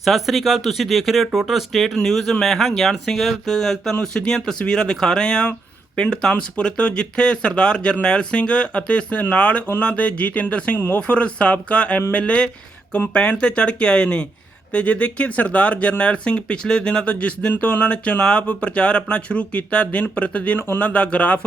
ਸਤਿ ਸ੍ਰੀ ਅਕਾਲ, ਤੁਸੀਂ ਦੇਖ ਰਹੇ ਹੋ ਟੋਟਲ ਸਟੇਟ ਨਿਊਜ਼ ਮੈਂ ਹਾਂ ਗਿਆਨ ਸਿੰਘ, ਤੇ ਤੁਹਾਨੂੰ ਸਿੱਧੀਆਂ ਤਸਵੀਰਾਂ ਦਿਖਾ ਰਹੇ ਹਾਂ ਪਿੰਡ ਤਾਮਸਪੁਰ ਤੋਂ, ਜਿੱਥੇ ਸਰਦਾਰ ਜਰਨੈਲ ਸਿੰਘ ਅਤੇ ਸ- ਨਾਲ ਉਹਨਾਂ ਦੇ ਜੀਤਿੰਦਰ ਸਿੰਘ ਮੋਫਰ ਸਾਬਕਾ ਐਮਐਲਏ ਕੰਪੈਨ ਤੇ ਚੜ ਕੇ ਆਏ ਨੇ। ਤੇ ਜੇ ਦੇਖੀਏ ਸਰਦਾਰ ਜਰਨੈਲ ਸਿੰਘ, ਪਿਛਲੇ ਦਿਨਾਂ ਤੋਂ, ਜਿਸ ਦਿਨ ਤੋਂ ਉਹਨਾਂ ਨੇ ਚੁਣਾਵ ਪ੍ਰਚਾਰ ਆਪਣਾ ਸ਼ੁਰੂ ਕੀਤਾ, ਦਿਨ ਪ੍ਰਤੀ ਦਿਨ ਉਹਨਾਂ ਦਾ ਗ੍ਰਾਫ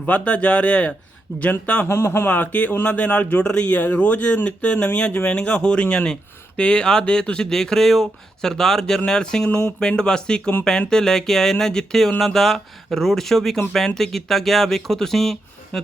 ਵੱਧਦਾ ਜਾ ਰਿਹਾ ਹੈ। ਜਨਤਾ ਹਮ ਹਮਾ ਕੇ ਉਹਨਾਂ ਦੇ ਨਾਲ ਜੁੜ ਰਹੀ ਹੈ। ਰੋਜ਼ ਨਿੱਤ ਨਵੀਆਂ ਜੁਆਇਨਿੰਗਾਂ ਹੋ ਰਹੀਆਂ ਨੇ। ਤੇ ਆਹ ਦੇ, ਤੁਸੀਂ ਦੇਖ ਰਹੇ ਹੋ, ਸਰਦਾਰ ਜਰਨੈਲ ਸਿੰਘ ਨੂੰ ਪਿੰਡ ਵਾਸੀ ਕੰਪੈਨ ਤੇ ਲੈ ਕੇ ਆਏ ਨੇ, ਜਿੱਥੇ ਉਹਨਾਂ ਦਾ ਰੋਡ ਸ਼ੋਅ ਵੀ ਕੰਪੈਨ ਤੇ ਕੀਤਾ ਗਿਆ। ਵੇਖੋ ਤੁਸੀਂ,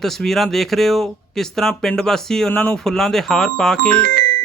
ਤਸਵੀਰਾਂ ਦੇਖ ਰਹੇ ਹੋ, ਕਿਸ ਤਰ੍ਹਾਂ ਪਿੰਡ ਵਾਸੀ ਉਹਨਾਂ ਨੂੰ ਫੁੱਲਾਂ ਦੇ ਹਾਰ ਪਾ ਕੇ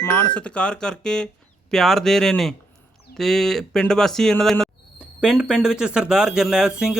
ਮਾਣ ਸਤਿਕਾਰ ਕਰਕੇ ਪਿਆਰ ਦੇ ਰਹੇ ਨੇ। ਤੇ ਪਿੰਡ ਵਾਸੀ ਉਹਨਾਂ ਦਾ ਪਿੰਡ ਪਿੰਡ ਵਿੱਚ ਸਰਦਾਰ ਜਰਨੈਲ ਸਿੰਘ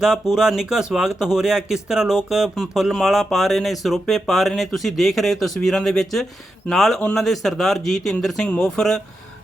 ਦਾ ਪੂਰਾ ਨਿੱਘਾ ਸਵਾਗਤ ਹੋ ਰਿਹਾ ਕਿਸ ਤਰ੍ਹਾਂ ਲੋਕ ਫੁੱਲ ਮਾਲਾ ਪਾ ਰਹੇ ਨੇ, ਸਰੋਪੇ ਪਾ ਰਹੇ ਨੇ? ਤੁਸੀਂ ਦੇਖ ਰਹੇ ਹੋ ਤਸਵੀਰਾਂ ਦੇ ਵਿੱਚ। ਨਾਲ ਉਹਨਾਂ ਦੇ ਸਰਦਾਰ ਜੀਤ ਇੰਦਰ ਸਿੰਘ ਮੋਫਰ,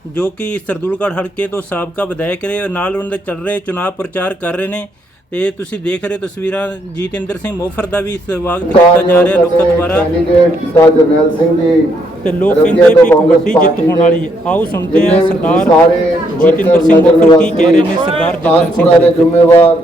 ਜੋ ਕਿ ਸਰਦੂਲਗੜ੍ਹ ਹਲਕੇ ਤੋਂ ਸਾਬਕਾ ਵਿਧਾਇਕ ਰਹੇ, ਨਾਲ ਉਹਨਾਂ ਦੇ ਚੱਲ ਰਹੇ ਚੁਣਾਵ ਪ੍ਰਚਾਰ ਕਰ ਰਹੇ ਨੇ। ਤੇ ਤੁਸੀਂ ਦੇਖ ਰਹੇ ਤਸਵੀਰਾਂ ਜੀਤਿੰਦਰ ਸਿੰਘ ਮੋਫਰ ਦਾ ਵੀ ਸਵਾਗਤ ਕੀਤਾ ਜਾ ਰਿਹਾ ਲੋਕਾਂ ਦੁਆਰਾ। ਕੈਂਡੀਡੇਟ ਸਰ ਜਰਨੈਲ ਸਿੰਘ ਜੀ ਤੇ ਲੋਕ ਕਹਿੰਦੇ ਵੀ ਵੱਡੀ ਜਿੱਤ ਹੋਣ ਵਾਲੀ ਹੈ। ਆਓ ਸੁਣਦੇ ਹਾਂ ਸਰਦਾਰ ਸਾਰੇ ਜੀਤਿੰਦਰ ਸਿੰਘ ਮੋਫਰ ਕੀ ਕਹਿ ਰਹੇ ਨੇ ਸਰਦਾਰ ਜਰਨੈਲ ਸਿੰਘ ਦੇ। ਜ਼ਿੰਮੇਵਾਰ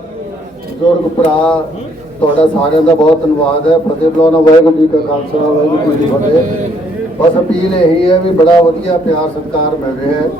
ਬਜ਼ੁਰਗ ਭਰਾ ਤੁਹਾਡਾ ਸਾਰਿਆਂ ਦਾ ਬਹੁਤ ਧੰਨਵਾਦ ਹੈ। ਫਤਿਹ ਬੁਲਾਉਣਾ ਵਾਹਿਗੁਰੂ ਜੀ ਕਾ ਖਾਲਸਾ ਵਾਹਿਗੁਰੂ ਜੀ ਕੀ ਫਤਿਹ। ਬਸ ਅਪੀਲ ਇਹੀ ਹੈ ਵੀ ਬੜਾ ਵਧੀਆ ਪਿਆਰ ਸਤਿਕਾਰ ਮਿਲ ਰਿਹਾ ਹੈ।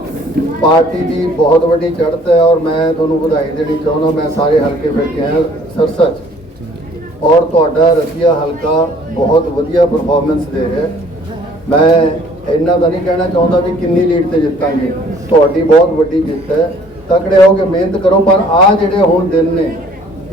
ਪਾਰਟੀ ਦੀ ਬਹੁਤ ਵੱਡੀ ਚੜ੍ਹਤ ਹੈ ਔਰ ਮੈਂ ਤੁਹਾਨੂੰ ਵਧਾਈ ਦੇਣੀ ਚਾਹੁੰਦਾ, ਮੈਂ ਸਾਰੇ ਹਲਕੇ ਫਿਰ ਕੇ ਆਇਆ ਸਰਸਾ 'ਚ ਔਰ ਤੁਹਾਡਾ ਰਸੀਆ ਹਲਕਾ ਬਹੁਤ ਵਧੀਆ ਪਰਫਾਰਮੈਂਸ ਦੇ ਰਿਹਾ ਮੈਂ ਇੰਨਾ ਤਾਂ ਨਹੀਂ ਕਹਿਣਾ ਚਾਹੁੰਦਾ ਵੀ ਕਿੰਨੀ ਲੀਡ ਤੇ ਜਿੱਤਾਂਗੇ। ਤੁਹਾਡੀ ਬਹੁਤ ਵੱਡੀ ਜਿੱਤ ਹੈ। ਤਕੜੇ ਹੋ ਕੇ ਮਿਹਨਤ ਕਰੋ, ਪਰ ਆ ਜਿਹੜੇ ਹੁਣ ਦਿਨ ਨੇ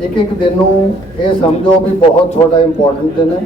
ਇੱਕ ਇੱਕ ਦਿਨ ਨੂੰ ਇਹ ਸਮਝੋ ਵੀ ਬਹੁਤ ਛੋਟਾ ਇੰਪੋਰਟੈਂਟ ਦਿਨ ਹੈ।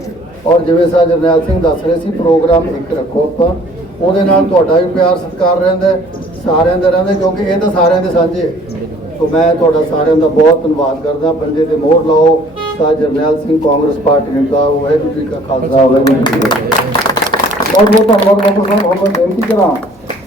ਔਰ ਜਿਵੇਂ ਸਾ ਜਰਨੈਲ ਸਿੰਘ ਦੱਸ ਰਹੇ ਸੀ, ਪ੍ਰੋਗਰਾਮ ਇੱਕ ਰੱਖੋ ਆਪਾਂ। ਉਹਦੇ ਨਾਲ ਤੁਹਾਡਾ ਵੀ ਪਿਆਰ ਸਤਿਕਾਰ ਰਹਿੰਦਾ ਸਾਰਿਆਂ ਦੇ ਰਹਿੰਦੇ, ਕਿਉਂਕਿ ਇਹ ਤਾਂ ਸਾਰਿਆਂ ਦੇ ਸਾਂਝੇ ਸੋ ਮੈਂ ਤੁਹਾਡਾ ਸਾਰਿਆਂ ਦਾ ਬਹੁਤ ਧੰਨਵਾਦ ਕਰਦਾ। ਪੰਜੇ ਤੇ ਮੋਹਰ ਲਾਓ। ਸਾ ਜਰਨੈਲ ਸਿੰਘ, ਕਾਂਗਰਸ ਪਾਰਟੀ ਦਾ ਵਾਹਿਗੁਰੂ ਜੀ ਕਾ ਖਾਲਸਾ, ਵਾਹਿਗੁਰੂ ਜੀ ਬਹੁਤ ਬਹੁਤ ਧੰਨਵਾਦ ਡਾਕਟਰ ਸਾਹਿਬ ਹੁਣ ਮੈਂ ਬੇਨਤੀ ਕਰਾਂ।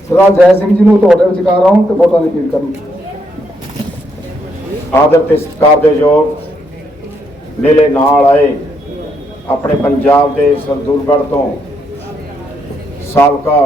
ਸਰਦਾਰ ਜੈ ਸਿੰਘ ਜੀ ਨੂੰ ਤੁਹਾਡੇ ਵਿਚਕਾਰ ਆਉਣ ਤੇ ਵੋਟਾਂ ਦੀ ਅਪੀਲ ਕਰਨ। ਆਦਰ ਤੇ ਸਤਿਕਾਰ ਦੇ ਯੋਗ ਮੇਰੇ ਨਾਲ ਆਏ ਆਪਣੇ ਪੰਜਾਬ ਦੇ ਸਰਦੂਲਗੜ੍ਹ ਤੋਂ ਸਾਬਕਾ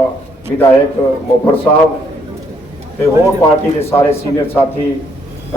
ਵਿਧਾਇਕ ਮੋਫਰ ਸਾਹਿਬ ਤੇ ਹੋਰ ਪਾਰਟੀ ਦੇ ਸਾਰੇ ਸੀਨੀਅਰ ਸਾਥੀ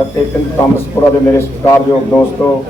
ਅਤੇ ਪਿੰਡ ਤਾਮਸਪੁਰਾ ਦੇ ਮੇਰੇ ਸਤਿਕਾਰਯੋਗ ਦੋਸਤੋ,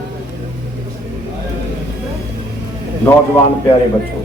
ਨੌਜਵਾਨ ਪਿਆਰੇ ਬੱਚੋ,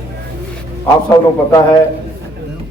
ਆਪ ਸਭ ਨੂੰ ਪਤਾ ਹੈ,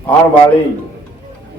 ਆਉਣ ਵਾਲੀ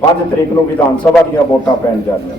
5 ਤਰੀਕ ਨੂੰ ਵਿਧਾਨ ਸਭਾ ਦੀਆਂ ਵੋਟਾਂ ਪੈਣ ਜਾ ਰਹੀਆਂ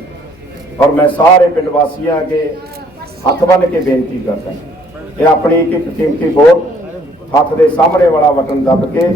ਔਰ ਮੈਂ ਸਾਰੇ ਪਿੰਡ ਵਾਸੀਆਂ ਅੱਗੇ ਹੱਥ ਬੰਨ੍ਹ ਕੇ ਬੇਨਤੀ ਕਰਦਾ ਕਿ ਆਪਣੀ ਇੱਕ ਇੱਕ ਕੀਮਤੀ ਵੋਟ ਹੱਥ ਦੇ ਸਾਹਮਣੇ ਵਾਲਾ ਬਟਨ ਦੱਬ ਕੇ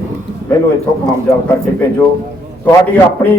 ਮੈਨੂੰ ਇੱਥੋਂ ਕਾਮਯਾਬ ਕਰਕੇ ਭੇਜੋ। ਤੁਹਾਡੀ ਆਪਣੀ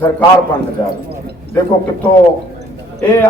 ਸਰਕਾਰ ਬਣਨ ਜਾ ਰਹੀ ਦੇਖੋ ਕਿੱਥੋਂ ਇਹ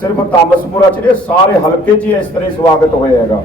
ਸਿਰਫ ਤਾਮਸਪੁਰਾ ਚ ਨਹੀਂ, ਸਾਰੇ ਹਲਕੇ 'ਚ ਹੀ ਇਸ ਤਰ੍ਹਾਂ ਸਵਾਗਤ ਹੋਇਆ ਹੈਗਾ।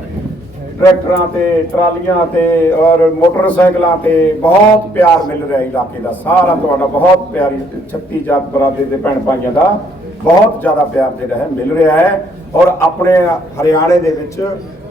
ਟਰੈਕਟਰਾਂ ਤੇ, ਟਰਾਲੀਆਂ ਤੇ ਔਰ ਮੋਟਰਸਾਈਕਲਾਂ ਤੇ ਬਹੁਤ ਪਿਆਰ ਮਿਲ ਰਿਹਾ ਇਲਾਕੇ ਦਾ। ਸਾਰਾ ਤੁਹਾਡਾ ਬਹੁਤ ਪਿਆਰੀ ਛੱਤੀ ਜਾਤ ਬਰਾਦਰੀ ਦੇ ਭੈਣ ਭਾਈਆਂ ਦਾ ਬਹੁਤ ਜ਼ਿਆਦਾ ਪਿਆਰ ਦੇ ਰਿਹਾ ਹੈ ਮਿਲ ਰਿਹਾ ਹੈ। ਔਰ ਆਪਣੇ ਹਰਿਆਣੇ ਦੇ ਵਿੱਚ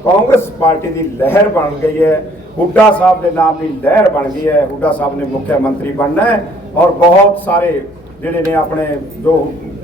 ਕਾਂਗਰਸ ਪਾਰਟੀ ਦੀ ਲਹਿਰ ਬਣ ਗਈ ਹੈ। ਹੁੱਡਾ ਸਾਹਿਬ ਦੇ ਨਾਮ ਦੀ ਲਹਿਰ ਬਣ ਗਈ ਹੈ। ਹੁੱਡਾ ਸਾਹਿਬ ਨੇ ਮੁੱਖ ਮੰਤਰੀ ਬਣਨਾ ਹੈ ਔਰ ਬਹੁਤ ਸਾਰੇ ਜਿਹੜੇ ਨੇ ਆਪਣੇ ਜੋ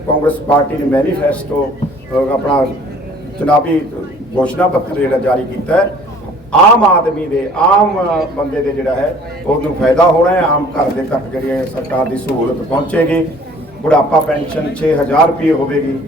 ਕਾਂਗਰਸ ਪਾਰਟੀ ਨੇ ਮੈਨੀਫੈਸਟੋ ਆਪਣਾ ਚੁਣਾਵੀ ਘੋਸ਼ਣਾ ਪੱਤਰ ਜਿਹੜਾ ਜਾਰੀ ਕੀਤਾ ਹੈ। ਆਮ ਆਦਮੀ ਦੇ, ਆਮ ਬੰਦੇ ਦੇ ਜਿਹੜਾ ਹੈ, ਉਹਨੂੰ ਫਾਇਦਾ ਹੋਣਾ ਹੈ। ਆਮ ਘਰ ਦੇ ਤੱਕ ਜਿਹੜੀ ਸਰਕਾਰ ਦੀ ਸਹੂਲਤ ਪਹੁੰਚੇਗੀ। ਬੁਢਾਪਾ ਪੈਨਸ਼ਨ 6000 ਰੁਪਏ ਹੋਵੇਗੀ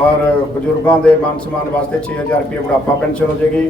ਔਰ ਬਜ਼ੁਰਗਾਂ ਦੇ ਮਾਨ ਸਨਮਾਨ ਵਾਸਤੇ 6000 ਰੁਪਏ ਬੁਢਾਪਾ ਪੈਨਸ਼ਨ ਹੋ ਜਾਏਗੀ।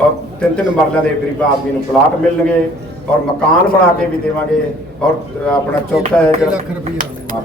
ਔਰ ਤਿੰਨ ਤਿੰਨ ਮਰਲਿਆਂ ਦੇ ਗਰੀਬ ਆਦਮੀ ਨੂੰ ਪਲਾਟ ਮਿਲਣਗੇ ਔਰ ਮਕਾਨ ਬਣਾ ਕੇ ਵੀ ਦੇਵਾਂਗੇ ਔਰ ਆਪਣਾ ਚੌਥਾ ਹੈ ਜਿਹੜਾ ਲੱਖ ਰੁਪਈਆ।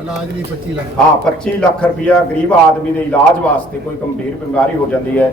ਇਲਾਜ ਲਈ 25 ਲੱਖ। ਹਾਂ 25 ਲੱਖ ਰੁਪਇਆ ਗਰੀਬ ਆਦਮੀ ਦੇ ਇਲਾਜ ਵਾਸਤੇ ਕੋਈ ਗੰਭੀਰ ਬਿਮਾਰੀ ਹੋ ਜਾਂਦੀ ਹੈ।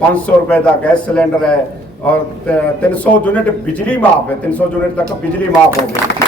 500 ਰੁਪਏ ਦਾ ਗੈਸ ਸਿਲੰਡਰ ਹੈ ਔਰ ਤ- 300 ਯੂਨਿਟ ਬਿਜਲੀ ਮਾਫ ਹੈ। 300 ਯੂਨਿਟ ਤੱਕ ਬਿਜਲੀ ਮਾਫ ਹੋ ਗਈ।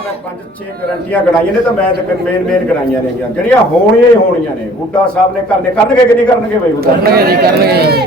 ਜਿਹੜੀਆਂ ਮੈਂ ਪੰਜ ਛੇ ਗਰੰਟੀਆਂ ਗਣਾਈਆਂ ਨੇ ਤਾਂ ਮੈਂ ਤੇ ਮੇਨ ਮੇਨ ਗਣਾਈਆਂ ਨੇ ਜਿਹੜੀਆਂ ਹੋਣੀਆਂ ਹੀ ਹੋਣੀਆਂ ਨੇ। ਹੁੱਡਾ ਸਾਹਿਬ ਨੇ ਕਰਨੇ। ਕਰਨਗੇ ਕਿ ਨਹੀਂ ਕਰਨਗੇ ਬਈ ਹੁੱਡਾ ਕਰਨਗੇ ਨਹੀਂ ਕਰਨਗੇ।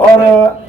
ਔਰ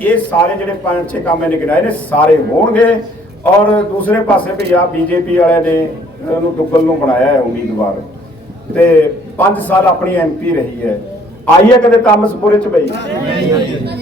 ਇਹ ਸਾਰੇ ਜਿਹੜੇ ਪੰਜ ਛੇ ਕੰਮ ਇਹਨੇ ਗਿਣਾਏ ਨੇ ਸਾਰੇ ਹੋਣਗੇ। ਔਰ ਦੂਸਰੇ ਪਾਸੇ ਵੀ ਆ ਬੀਜੇਪੀ ਵਾਲਿਆਂ ਨੇ ਉਹਨੂੰ ਦੁੱਗਲ ਨੂੰ ਬਣਾਇਆ ਹੈ ਉਮੀਦਵਾਰ। ਤੇ 5 ਸਾਲ ਆਪਣੀ ਐਮਪੀ ਰਹੀ ਹੈ। ਆਈ ਹੈ ਕਦੇ ਤਾਮਸਪੁਰੇ ਚ ਬਈ?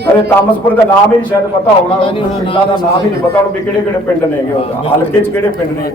ਕਦੇ ਤਾਮਸਪੁਰ ਦਾ ਨਾਮ ਹੀ ਨਹੀਂ ਸ਼ਾਇਦ ਪਤਾ ਹੋਣਾ ਪਿੰਡਾਂ ਦਾ ਨਾਮ ਹੀ ਨਹੀਂ ਪਤਾ, ਉਹਨੂੰ ਵੀ ਕਿਹੜੇ ਕਿਹੜੇ ਪਿੰਡ ਨੇਗੇ ਹਲਕੇ ਚ ਕਿਹੜੇ ਪਿੰਡ ਨੇ?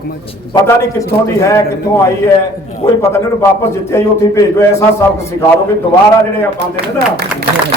ਪਤਾ ਨਹੀਂ ਕਿੱਥੋਂ ਦੀ ਹੈ, ਕਿੱਥੋਂ ਆਈ ਹੈ, ਕੋਈ ਪਤਾ ਨਹੀਂ, ਉਹਨੂੰ ਵਾਪਸ ਜਿੱਥੇ ਆਈ ਉੱਥੇ ਭੇਜ ਦਿਓ, ਐਸਾ ਸਬਕ ਸਿਖਾ ਦਿਓ ਵੀ ਦੁਬਾਰਾ ਜਿਹੜੇ ਆ ਨੇ ਨਾ,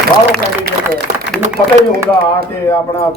ਬਾਹਰੋਂ ਕੈਂਡੀਡੇਟ ਇਹਨੂੰ ਪਤਾ ਹੀ ਨਹੀਂ ਹੁੰਦਾ ਆ ਕੇ ਆਪਣਾ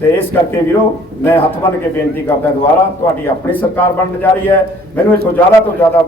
ਤੇ ਇਸ ਕਰਕੇ ਵੀਰੋ, ਮੈਂ ਹੱਥ ਬੰਨ੍ਹ ਕੇ ਬੇਨਤੀ ਕਰਦਾ ਦੁਬਾਰਾ, ਤੁਹਾਡੀ ਆਪਣੀ ਸਰਕਾਰ ਬਣਨ ਜਾ ਰਹੀ ਹੈ, ਮੈਨੂੰ ਇਥੋਂ ਜ਼ਿਆਦਾ ਤੋਂ ਜ਼ਿਆਦਾ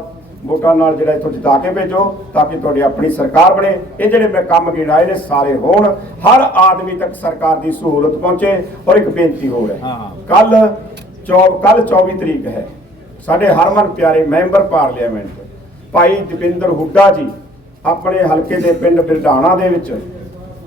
ਵੋਟਾਂ ਨਾਲ ਜਿਹੜਾ ਇਥੋਂ ਜਿਤਾ ਕੇ ਭੇਜੋ ਤਾਂ ਕਿ ਤੁਹਾਡੀ ਆਪਣੀ ਸਰਕਾਰ ਬਣੇ। ਇਹ ਜਿਹੜੇ ਮੈਂ ਕੰਮ ਗਿਣਾਏ ਨੇ ਸਾਰੇ ਹੋਣ। ਹਰ ਆਦਮੀ ਤੱਕ ਸਰਕਾਰ ਦੀ ਸਹੂਲਤ ਪਹੁੰਚੇ ਔਰ ਇੱਕ ਬੇਨਤੀ ਹੋਰ ਹੈ। ਕੱਲ ਕੱਲ 24 ਤਰੀਕ ਹੈ। ਸਾਡੇ ਹਰਮਨ ਪਿਆਰੇ ਮੈਂਬਰ ਪਾਰਲੀਮੈਂਟ ਭਾਈ ਦਵਿੰਦਰ ਹੁੱਡਾ ਜੀ ਆਪਣੇ ਹਲਕੇ ਦੇ ਪਿੰਡ ਬਿਰਡਾਣਾ ਦੇ ਵਿੱਚ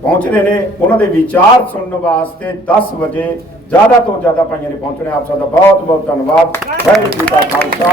ਪਹੁੰਚਦੇ ਨੇ। ਉਹਨਾਂ ਦੇ ਵਿਚਾਰ ਸੁਣਨ ਵਾਸਤੇ 10 ਵਜੇ ਜ਼ਿਆਦਾ ਤੋਂ ਜ਼ਿਆਦਾ ਭਾਈਆਂ ਨੇ ਪਹੁੰਚਣਾ। ਆਪ ਸਭ ਦਾ ਬਹੁਤ ਬਹੁਤ ਧੰਨਵਾਦ। ਵਾਹਿਗੁਰੂ ਜੀ ਕਾ ਖਾਲਸਾ।